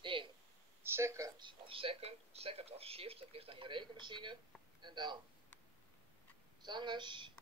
in, second of second, second of shift, dat ligt aan je rekenmachine. En dan zangers.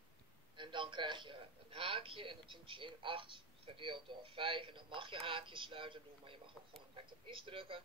En dan krijg je een haakje en dan toets je in 8 gedeeld door 5. En dan mag je haakjes sluiten doen, maar je mag ook gewoon direct op is drukken.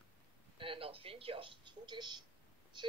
En dan vind je, als het goed is, 57,99.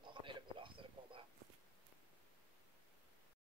Nog een heleboel achter de komma.